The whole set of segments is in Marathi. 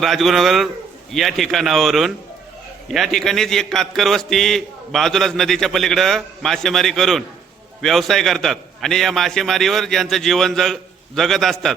राजगुरुनगर या ठिकाणावरून. या ठिकाणीच एक कातकर वस्ती बाजूलाच नदीच्या पलीकडं मासेमारी करून व्यवसाय करतात. आणि या मासेमारीवर ज्यांचं जीवन जग जगत असतात.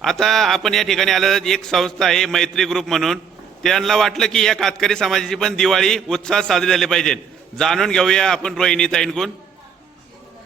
आता आपण या ठिकाणी आलं एक संस्था आहे मैत्री ग्रुप म्हणून. त्यांना वाटलं की या कातकरी समाजाची पण दिवाळी उत्साहात साजरी झाली पाहिजे. जाणून घेऊया आपण रोहिणी ताईंकून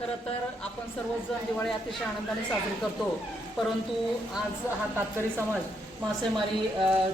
खरं तर आपण सर्वजण दिवाळी अतिशय आनंदाने साजरी करतो. परंतु आज हा कातकरी समाज मासेमारी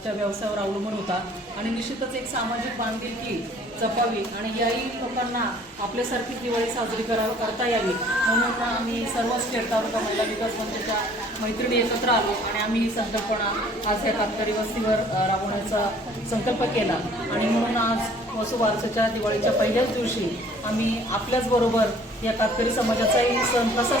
च्या व्यवसायावर अवलंबून होता. आणि निश्चितच एक सामाजिक बांधिलकी जपावी आणि याही लोकांना आपल्यासारखी दिवाळी साजरी करा करता यावी. म्हणून आम्ही सर्व स्टेट तालुका महिला विकास मंचाच्या मैत्रिणी एकत्र आलो आणि आम्ही ही संकल्पना आज या कातकरी वस्तीवर राबवण्याचा संकल्प केला. आणि म्हणून आज वसुबारसाच्या दिवाळीच्या पहिल्याच दिवशी आम्ही आपल्याच बरोबर या कातकरी समाजाचाही सण कसा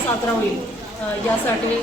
साजरा होईल यासाठी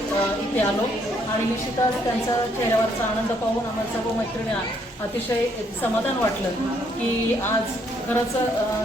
इथे आलो. आणि निश्चितच त्यांचा चेहऱ्यावरचा आनंद पाहून आम्हाला सर्व मैत्रिणी अतिशय समाधान वाटलं की आज खरंच अ,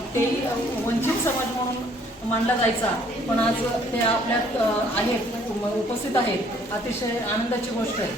वंचित समाज म्हणून मानला जायचा. पण आज ते आपल्यात आहेत उप- उपस्थित आहेत. अतिशय आनंदाची गोष्ट आहे.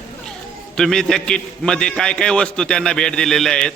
तुम्ही त्या किटमध्ये काय काय वस्तू त्यांना भेट दिलेल्या आहेत?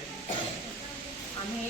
आम्ही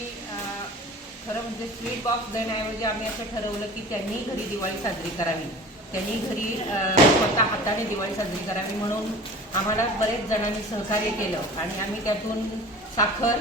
खरं म्हणजे स्वीट बॉक्स देण्याऐवजी आम्ही असं ठरवलं की त्यांनी घरी दिवाळी साजरी करावी. त्यांनी घरी स्वतः हाताने दिवाळी साजरी करावी म्हणून आम्हाला बरेच जणांनी सहकार्य केलं. आणि आम्ही त्यातून साखर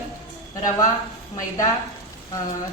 रवा मैदा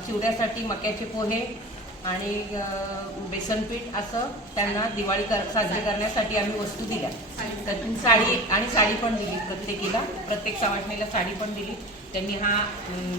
चिवड्यासाठी मक्याचे पोहे आणि बेसनपीठ असं त्यांना दिवाळी कर साजरी करण्यासाठी आम्ही वस्तू दिल्या. त्यातून साडी आणि साडी पण दिली प्रत्येकीला. प्रत्येक समाजणीला साडी पण दिली. त्यांनी हा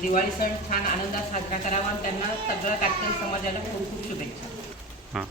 दिवाळी सण छान आनंदात साजरा करावा. आणि त्यांना सगळ्या कातकरी समाजाला खूप खूप शुभेच्छा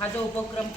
हा जो उपक्रम